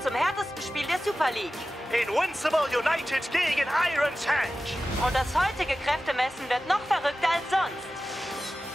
zum härtesten Spiel der Super League. Invincible United gegen Iron Tank. Und das heutige Kräftemessen wird noch verrückter als sonst.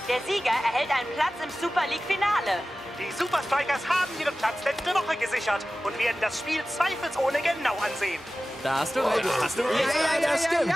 Der Sieger erhält einen Platz im Super League-Finale. Die Super Strikers haben ihren Platz letzte Woche gesichert und werden das Spiel zweifelsohne genau ansehen. Da hast du recht. Hast du recht? Ja, ja, das stimmt.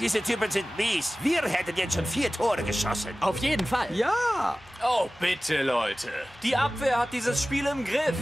Diese Typen sind mies. Wir hätten jetzt schon vier Tore geschossen. Auf jeden Fall. Ja! Oh, bitte, Leute. Die Abwehr hat dieses Spiel im Griff.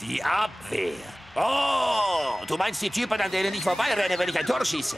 Die Abwehr. Oh, du meinst die Typen, an denen ich vorbeirenne, wenn ich ein Tor schieße?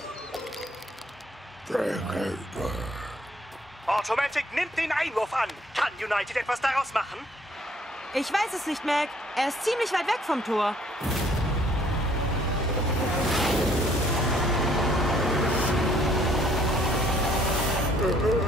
Automatic nimmt den Einwurf an. Kann United etwas daraus machen? Ich weiß es nicht, Mac. Er ist ziemlich weit weg vom Tor.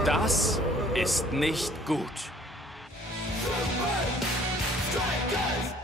Das ist nicht gut. Und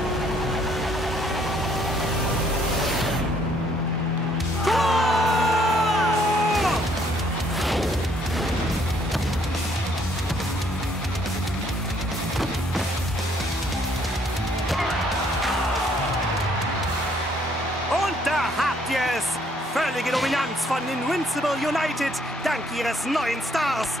United dank ihres neuen Stars.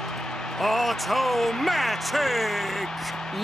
Automatic.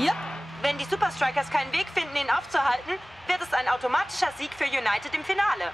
Ja. Wenn die Super Strikers keinen Weg finden, ihn aufzuhalten, wird es ein automatischer Sieg für United im Finale.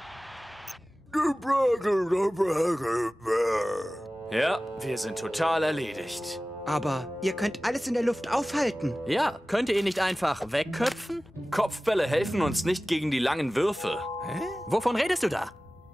Ja, wir sind total erledigt. Aber ihr könnt alles in der Luft aufhalten. Ja, könnt ihr ihn nicht einfach wegköpfen? Kopfbälle helfen uns nicht gegen die langen Würfe. Wovon redest du da?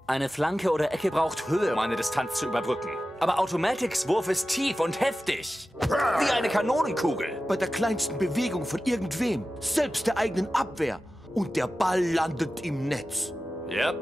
Eine Flanke oder Ecke braucht Höhe, um eine Distanz zu überbrücken. Aber Automatics Wurf ist tief und heftig. Wie eine Kanonenkugel. Bei der kleinsten Bewegung von irgendwem, selbst der eigenen Abwehr. Und der Ball landet im Netz. Ja.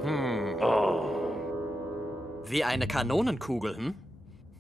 Wie eine Kanonenkugel, hm?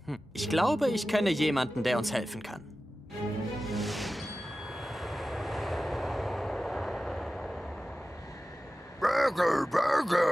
hm? Ich glaube, ich kenne jemanden, der uns helfen kann.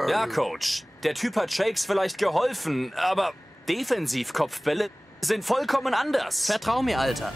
Ja, Coach. Der Typ hat Shakes vielleicht geholfen, aber Defensivkopfbälle sind vollkommen anders. Vertrau mir, Alter.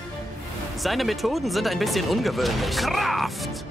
Seine Methoden sind ein bisschen ungewöhnlich. Kraft!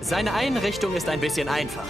Seine Einrichtung ist ein bisschen einfach.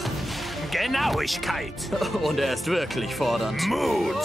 Genauigkeit! Und er ist wirklich fordernd. Mut!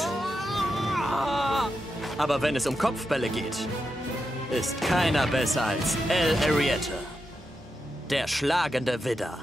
Aber wenn es um Kopfbälle geht, ist keiner besser als El Ariete. Der schlagende Widder.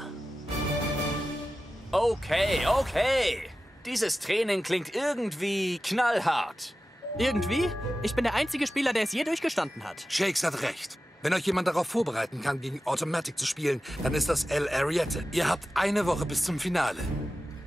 Okay, okay. Dieses Training klingt irgendwie knallhart. Irgendwie? Ich bin der einzige Spieler, der es je durchgestanden hat. Shakes hat recht. Wenn euch jemand darauf vorbereiten kann, gegen Automatic zu spielen, dann ist das El Ariete. Ihr habt eine Woche bis zum Finale.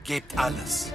Gebt alles.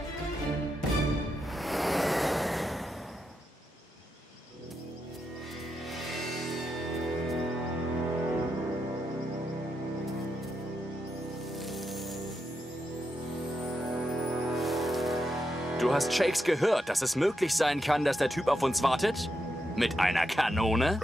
Du hast Shakes gehört, dass es möglich sein kann, dass der Typ auf uns wartet? Mit einer Kanone?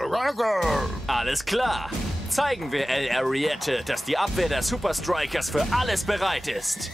Alles klar. Zeigen wir El Ariete, dass die Abwehr der Super Strikers für alles bereit ist.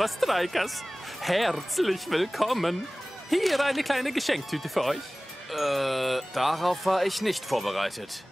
Ah, Super Strikers. Herzlich willkommen. Hier eine kleine Geschenktüte für euch. Äh, darauf war ich nicht vorbereitet.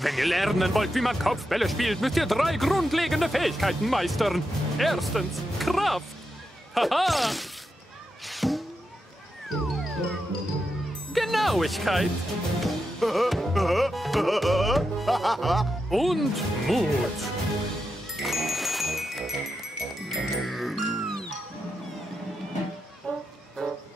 Wenn ihr lernen wollt, wie man Kopfbälle spielt, müsst ihr drei grundlegende Fähigkeiten meistern. Erstens Kraft. Haha. Genauigkeit. Und Mut.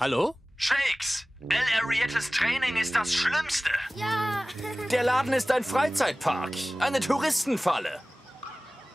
Hallo? Shakes, El Ariettes Training ist das Schlimmste. Ja. Der Laden ist ein Freizeitpark, eine Touristenfalle.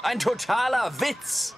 Ein totaler Witz.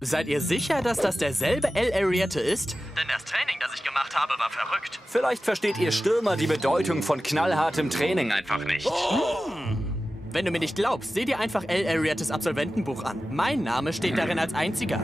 Seid ihr sicher, dass das derselbe El Ariete ist? Denn das Training, das ich gemacht habe, war verrückt. Vielleicht versteht ihr Stürmer die Bedeutung von knallhartem Training einfach nicht. Hm. Wenn du mir nicht glaubst, seh dir einfach El Arietes Absolventenbuch an. Mein Name steht darin als einziger.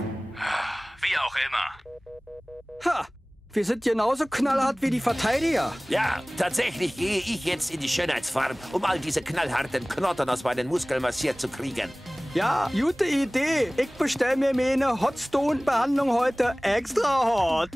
Wie auch immer. Ha! Wir sind genauso knallhart wie die Verteidiger. Ja, tatsächlich gehe ich jetzt in die Schönheitsfarm, um all diese knallharten Knotten aus meinen Muskeln massiert zu kriegen. Ja, gute Idee. Ich bestell mir meine Hotstone-Behandlung heute extra hot.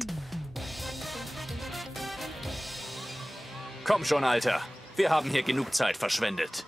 Komm schon, Alter. Wir haben hier genug Zeit verschwendet.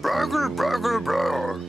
Burger, Burger, Burger.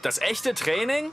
Das echte Training?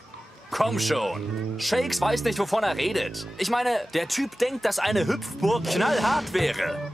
Komm schon. Shakes weiß nicht, wovon er redet. Ich meine, der Typ denkt, dass eine Hüpfburg knallhart wäre.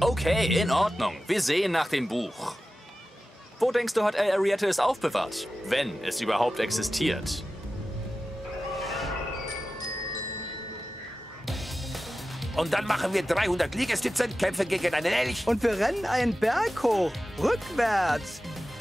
Okay, in Ordnung. Wir sehen nach dem Buch. Wo denkst du, hat El Ariete es aufbewahrt? Wenn es überhaupt existiert. Und dann machen wir 300 Liegestützen, kämpfen gegen einen Elch. Und wir rennen einen Berg hoch, rückwärts.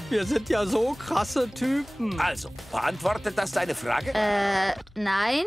Wir sind ja so krasse Typen. Also, beantwortet das deine Frage? Äh, nein.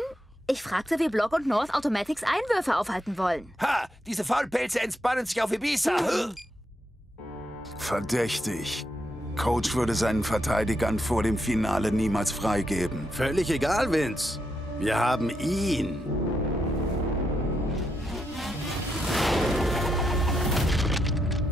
Ich fragte, wie Block und North Automatics Einwürfe aufhalten wollen. Ha! Diese Faulpelze entspannen sich auf Ibiza. Verdächtig. Coach würde seinen Verteidigern vor dem Finale niemals freigeben. Völlig egal, Vince. Wir haben ihn.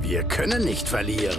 Wir können nicht verlieren.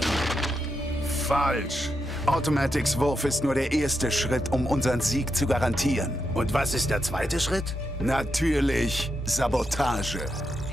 Falsch. Automatics Wurf ist nur der erste Schritt, um unseren Sieg zu garantieren. Und was ist der zweite Schritt? Natürlich Sabotage.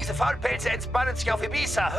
Diese Faulpelze entspannen sich auf Ibiza.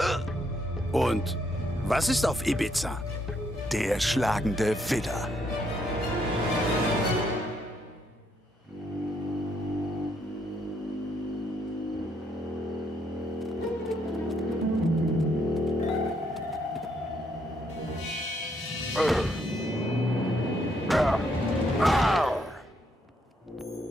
Und was ist auf Ibiza? Der schlagende Widder.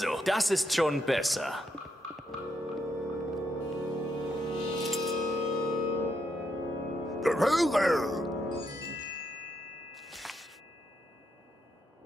Also, das ist schon besser.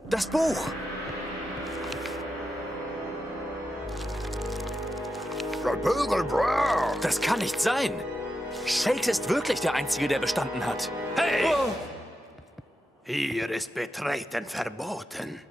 Das Buch! Das kann nicht sein! Shakes ist wirklich der Einzige, der bestanden hat. Hey! Hier ist Betreten verboten.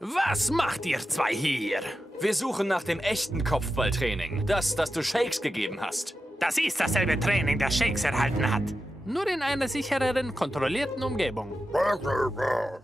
Was macht ihr zwei hier? Wir suchen nach dem echten Kopfballtraining. Das, das du Shakes gegeben hast. Das ist dasselbe Training, das Shakes erhalten hat. Nur in einer sichereren, kontrollierten Umgebung.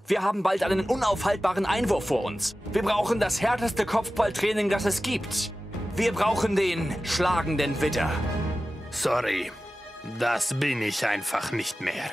Wir haben bald einen unaufhaltbaren Einwurf vor uns. Wir brauchen das härteste Kopfballtraining, das es gibt. Wir brauchen den schlagenden Widder. Sorry, das bin ich einfach nicht mehr.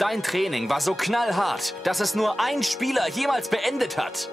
Dein Training war so knallhart, dass es nur ein Spieler jemals beendet hat.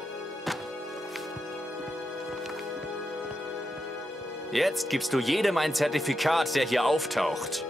Jetzt gibst du jedem ein Zertifikat, der hier auftaucht.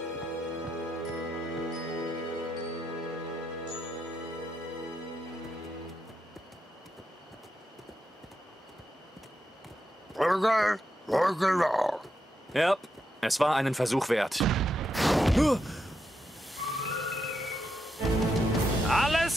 Ja, es war einen Versuch wert.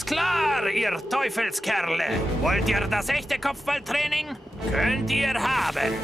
Klar, ihr Teufelskerle. Wollt ihr das echte Kopfballtraining? Könnt ihr haben.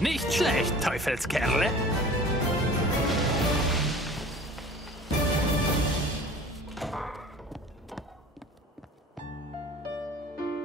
Nicht schlecht, Teufelskerle.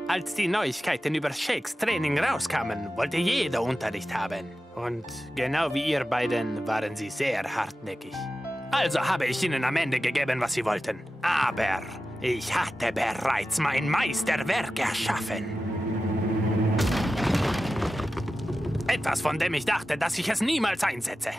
Als die Neuigkeiten über Shakes Training rauskamen, wollte jeder Unterricht haben. Und genau wie ihr beiden waren sie sehr hartnäckig. Also habe ich ihnen am Ende gegeben, was sie wollten. Aber ich hatte bereits mein Meisterwerk erschaffen. Etwas, von dem ich dachte, dass ich es niemals einsetze.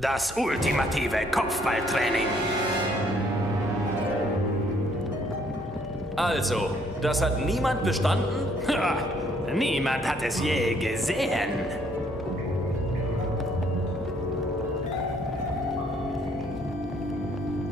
Das ultimative Kopfballtraining. Also, das hat niemand bestanden? Ha, niemand hat es je gesehen.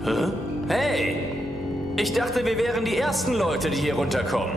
Hä? Hey! Ich dachte, wir wären die ersten Leute, die hier runterkommen.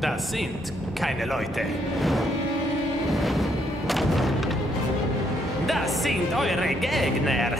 Das sind keine Leute. Das sind eure Gegner.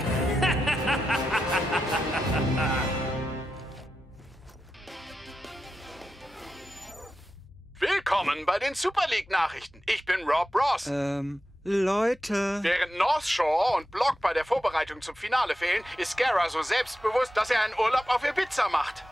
Willkommen bei den Super League-Nachrichten. Ich bin Rob Ross. Ähm, Leute. Während North Shore und Block bei der Vorbereitung zum Finale fehlen, ist Gara so selbstbewusst, dass er einen Urlaub auf Ibiza macht.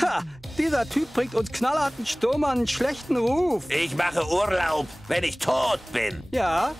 Ha! Dieser Typ bringt uns knallharten Stürmern einen schlechten Ruf. Ich mache Urlaub, wenn ich tot bin. Ja.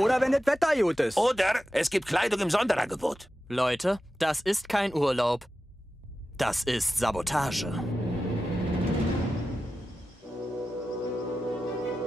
Oder wenn das Wetter gut ist. Oder es gibt Kleidung im Sonderangebot. Leute, das ist kein Urlaub. Das ist Sabotage.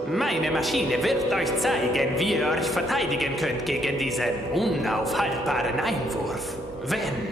Meine Maschine wird euch zeigen, wie ihr euch verteidigen könnt gegen diesen unaufhaltbaren Einwurf. Wenn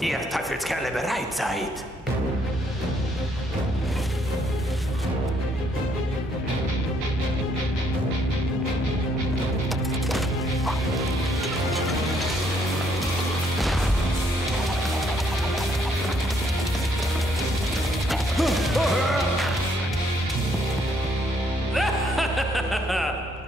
ihr Teufelskerle bereit seid.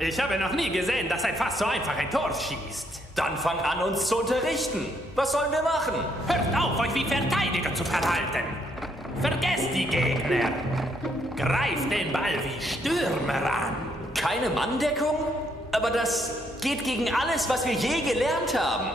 Ich habe noch nie gesehen, dass ein Fass so einfach ein Tor schießt. Dann fang an, uns zu unterrichten. Was sollen wir machen? Hört auf, euch wie Verteidiger zu verhalten. Vergesst die Gegner. Greift den Ball wie Stürmer an. Keine Manndeckung? Aber das geht gegen alles, was wir je gelernt haben.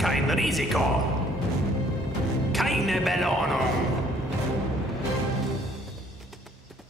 Kein Risiko. Keine Belohnung.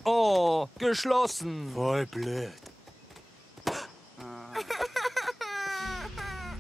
Oh, geschlossen. Voll blöd.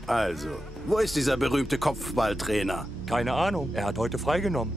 Also, wo ist dieser berühmte Kopfballtrainer? Keine Ahnung, er hat heute freigenommen.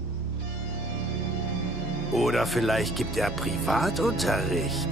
Oder vielleicht gibt er Privatunterricht.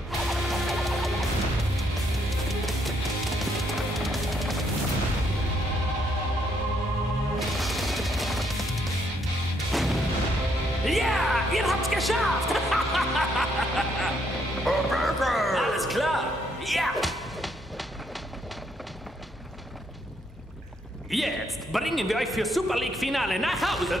Finale nach Hause.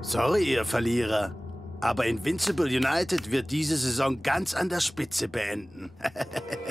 Sorry, ihr Verlierer. Aber Invincible United wird diese Saison ganz an der Spitze beenden.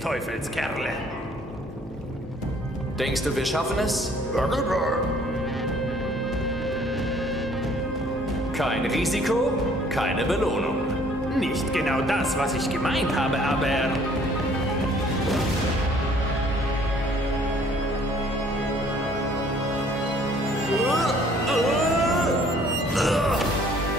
Teufelskerle? Denkst du, wir schaffen es? Kein Risiko, keine Belohnung. Nicht genau das, was ich gemeint habe, aber...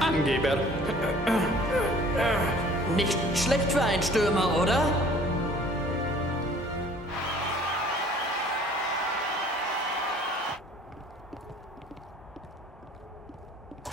Angeber. Nicht schlecht für einen Stürmer, oder?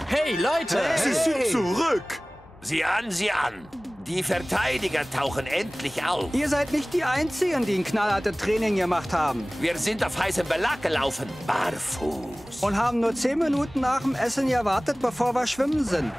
Hey, Leute! Sie sind zurück! Sieh an, sieh an. Die Verteidiger tauchen endlich auf. Ihr seid nicht die Einzigen, die ein knallhartes Training gemacht haben. Wir sind auf heißem Belag gelaufen, barfuß. Und haben nur zehn Minuten nach dem Essen gewartet, bevor wir schwimmen sind.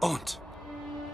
Und?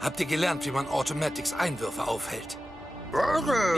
Habt ihr gelernt, wie man Automatics Einwürfe aufhält?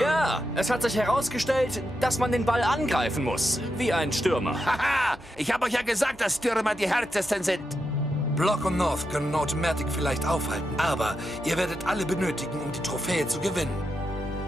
Ja, es hat sich herausgestellt, dass man den Ball angreifen muss, wie ein Stürmer. Haha, ich habe euch ja gesagt, dass Stürmer die härtesten sind. Block und North können Automatic vielleicht aufhalten, aber ihr werdet alle benötigen, um die Trophäe zu gewinnen.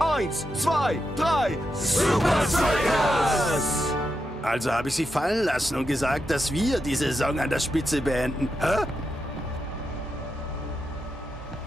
Eins, zwei, drei. Super Strikers! Also habe ich sie fallen lassen und gesagt, dass wir die Saison an der Spitze beenden. Hä?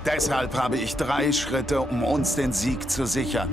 Deshalb habe ich drei Schritte, um uns den Sieg zu sichern.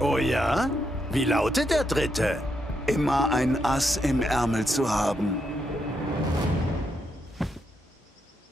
Oh ja? Wie lautet der dritte? Immer ein Ass im Ärmel zu haben.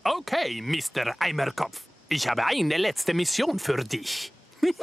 Okay, Mr. Eimerkopf. Ich habe eine letzte Mission für dich. Willkommen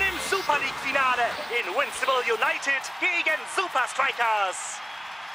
im Super League-Finale in Invincible United gegen Super Strikers.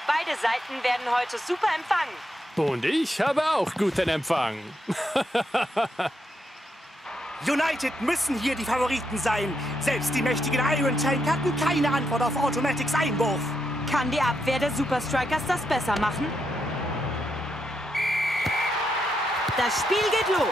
Beide Seiten werden heute super empfangen. Und ich habe auch guten Empfang. United müssen hier die Favoriten sein. Selbst die mächtigen Iron Tank hatten keine Antwort auf Automatics Einwurf. Kann die Abwehr der Super Strikers das besser machen? Das Spiel geht los.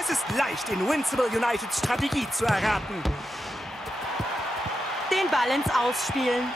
Es ist leicht, Invincible Uniteds Strategie zu erraten. Den Ball ins Ausspielen.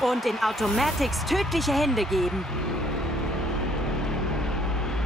Und den Automatics tödliche Hände geben.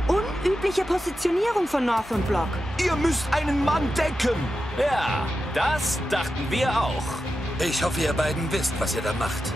Unübliche Positionierung von North und Block. Ihr müsst einen Mann decken. Ja, das dachten wir auch. Ich hoffe, ihr beiden wisst, was ihr da macht.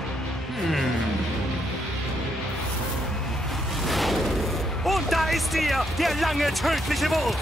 Und da ist er, der lange tödliche Wurf.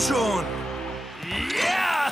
Komm schon! Ja!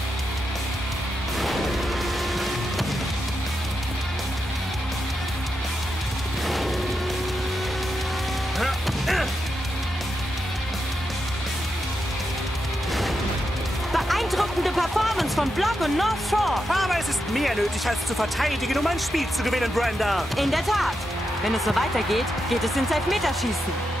Beeindruckende Performance von Block und North Shore. Aber es ist mehr nötig, als zu verteidigen, um ein Spiel zu gewinnen, Brenda. In der Tat. Wenn es so weitergeht, geht es ins Elfmeterschießen.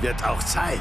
Wird auch Zeit.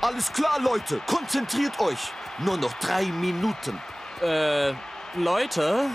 Alles klar, Leute. Konzentriert euch. Nur noch drei Minuten. Äh, Leute?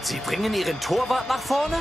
Sie bringen Ihren Torwart nach vorne?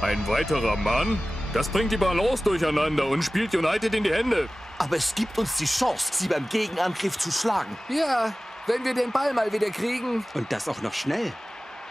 Ein weiterer Mann? Das bringt die Balance durcheinander und spielt United in die Hände. Aber es gibt uns die Chance, sie beim Gegenangriff zu schlagen. Ja, wenn wir den Ball mal wieder kriegen. Und das auch noch schnell.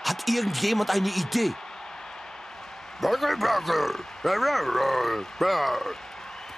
Hat irgendjemand eine Idee?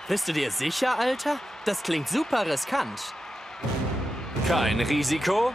Bist du dir sicher, Alter? Das klingt super riskant. Kein Risiko?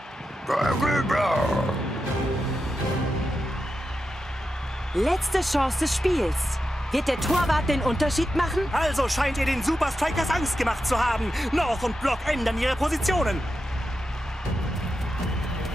Letzte Chance des Spiels. Wird der Torwart den Unterschied machen? Also scheint ihr den Super Strikers Angst gemacht zu haben. North und Block ändern ihre Positionen.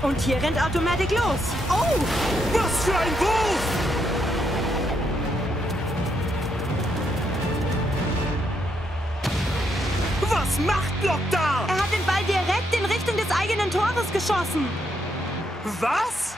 Und hier rennt Automatic los. Oh! Was für ein Wurf! Was macht Block da? Er hat den Ball direkt in Richtung des eigenen Tores geschossen. Was?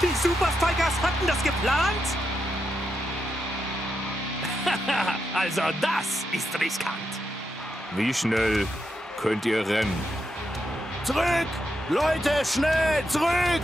Die Super Strikers hatten das geplant? also das ist riskant. Wie schnell könnt ihr rennen? Zurück! Leute, schnell! Zurück!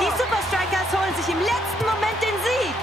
Die Super Strikers holen sich im letzten Moment den Sieg.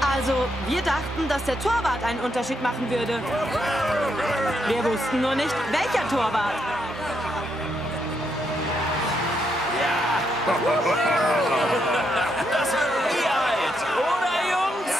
Also, wir dachten, dass der Torwart einen Unterschied machen würde. Wir wussten nur nicht, welcher Torwart. Das wird ihr halt, oder Jungs?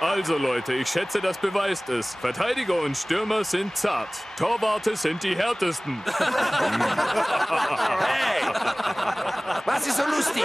Also Leute, ich schätze, das beweist es. Verteidiger und Stürmer sind zart. Torwarte sind die härtesten. Hey! Was ist so lustig?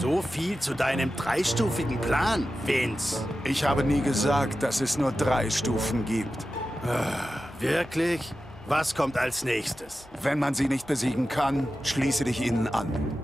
So viel zu deinem dreistufigen Plan, Vince. Ich habe nie gesagt, dass es nur drei Stufen gibt. Wirklich? Was kommt als nächstes? Wenn man sie nicht besiegen kann, schließe dich ihnen an.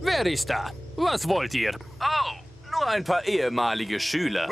Wer ist da? Was wollt ihr? Oh, nur ein paar ehemalige Schüler.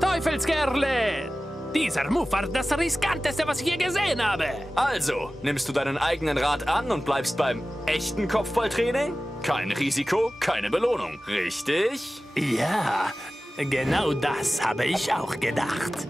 Teufelskerle! Dieser Move war das riskanteste, was ich je gesehen habe. Also, nimmst du deinen eigenen Rat an und bleibst beim echten Kopfballtraining? Kein Risiko, keine Belohnung, richtig? Ja, genau das habe ich auch gedacht.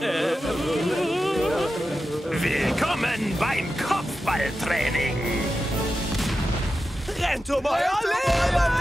Äh, willkommen beim Kopfballtraining. Euer Leben!